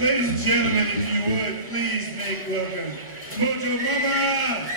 Ladies and gentlemen, if you would, please make welcome Mojomama!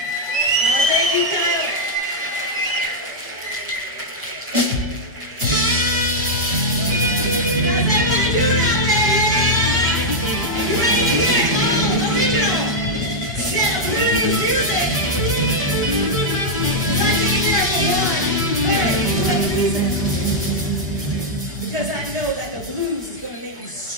Thank you, guys.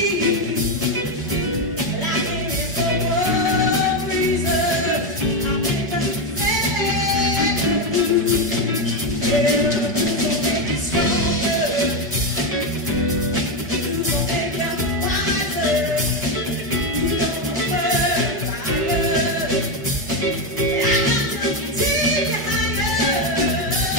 see.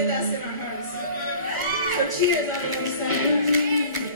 Someday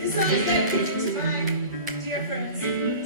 this baby will be gone. We got to run.